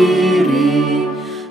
diri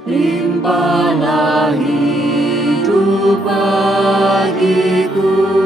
Limpahlah hidup bagiku.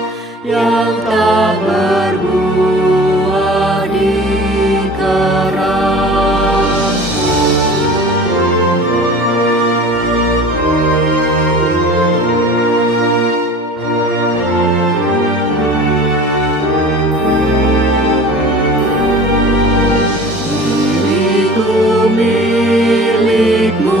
milikmu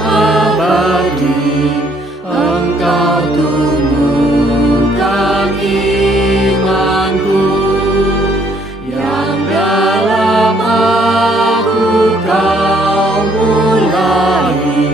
abadi. Engkau tumbuhkan imanku Yang dalam aku kau mulai.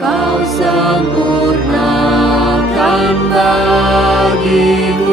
Kau sempurnakan bagiku.